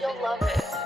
You'll love it.